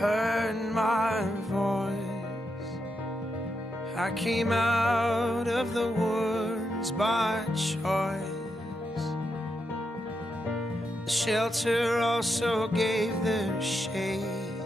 heard my voice. I came out of the woods by choice. The shelter also gave the shade,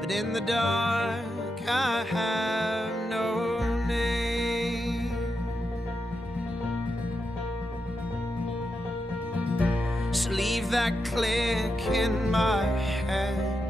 but in the dark I have no name. So leave that click in my head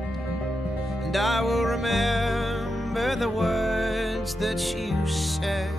and I will remember the words that you said.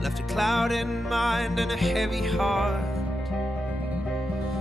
Left a cloud in mind and a heavy heart,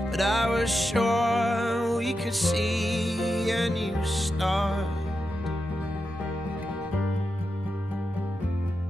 but I was sure we could see a new start.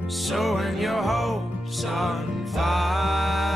So when your hope's on fire,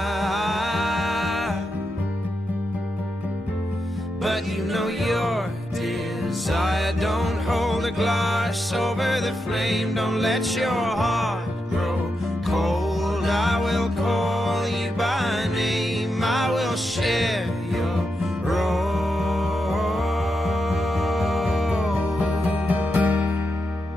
desire. Don't hold a glass over the flame. Don't let your heart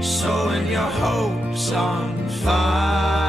grow old. So when your hope's on fire.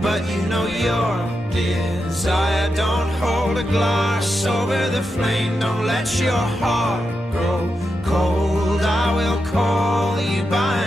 But you know your desire. Don't hold a glass over the flame. Don't let your heart grow cold. I will call you by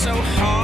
so hard